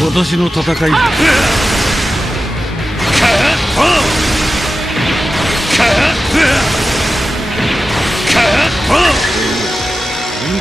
私の戦い本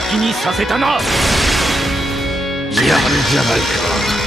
気にさせたな。やるじゃないか。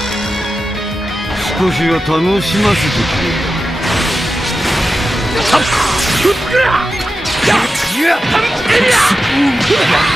少しは楽しませてくれ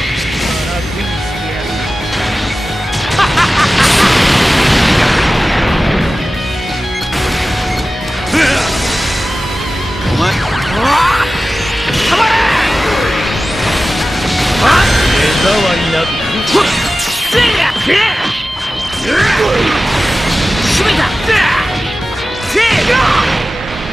お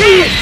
目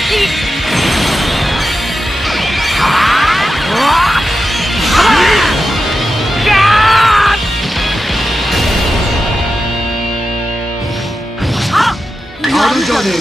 ゃねえ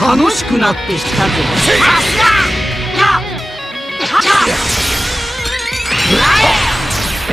か楽しくなってきたぞ。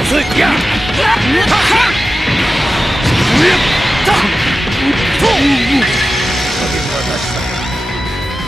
遅いや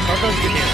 片付けてやる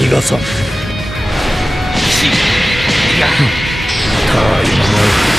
逃がさんお前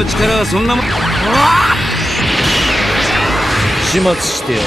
の力はそんなもん。始末してやる。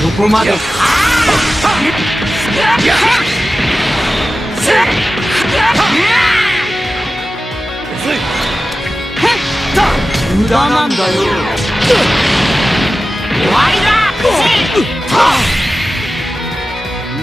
そこまで。なんだよ。終わりだ。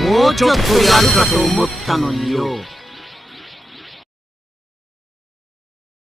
もうちょっとやるかと思ったのによ